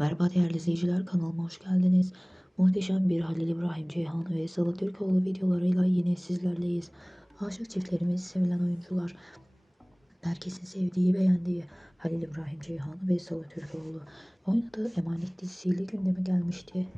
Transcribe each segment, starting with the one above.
Merhaba değerli izleyiciler kanalıma hoş geldiniz. Muhteşem bir Halil İbrahim Ceyhan ve Sıla Türkoğlu videolarıyla yine sizlerleyiz. Aşık çiftlerimiz, sevilen oyuncular, herkesin sevdiği, beğendiği Halil İbrahim Ceyhan ve Sıla Türkoğlu oynadığı Emanet dizisiyle gündeme gelmişti.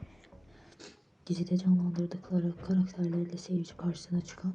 Dizide canlandırdıkları karakterlerle seyirci karşısına çıkan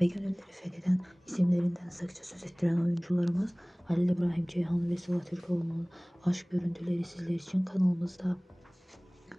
ve gönülleri fetheden isimlerinden sıkça söz ettiren oyuncularımız Halil İbrahim Ceyhan ve Sıla Türkoğlu'nun aşk görüntüleri sizler için kanalımızda.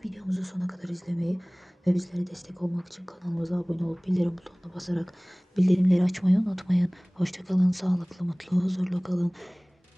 Videomuzu sona kadar izlemeyi ve bizlere destek olmak için kanalımıza abone olup bildirim butonuna basarak bildirimleri açmayı unutmayın. Hoşçakalın, sağlıklı, mutlu, huzurlu kalın.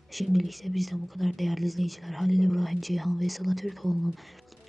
Şimdilik ise bizden bu kadar değerli izleyiciler. Halil İbrahim Ceyhan ve Sıla Türkoğlu'nun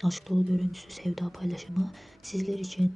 aşk dolu görüntüsü sevda paylaşımı sizler için